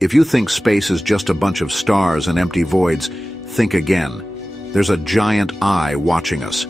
If you think space is just a bunch of stars and empty voids, think again. There's a giant eye watching us.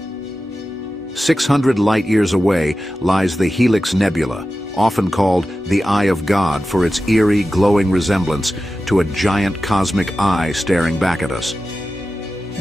600 light-years away lies the Helix Nebula, often called the Eye of God for its eerie, glowing resemblance to a giant cosmic eye staring back at us.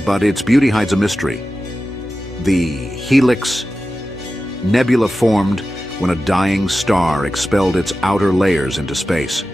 But its beauty hides a mystery. The Helix Nebula formed when a dying star expelled its outer layers into space.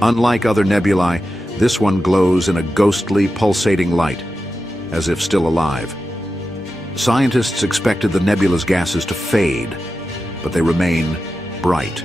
Unlike other nebulae, this one glows in a ghostly, pulsating light, as if still alive. Scientists expected the nebula's gases to fade, but they remain bright.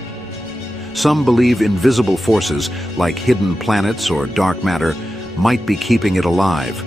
Some believe invisible forces, like hidden planets or dark matter, might be keeping it alive.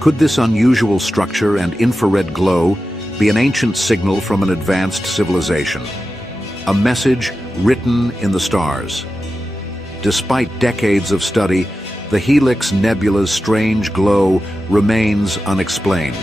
Could this unusual structure and infrared glow be an ancient signal from an advanced civilization? A message written in the stars. Despite decades of study, the Helix Nebula's strange glow remains unexplained.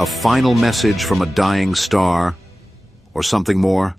A final message from a dying star, or something more?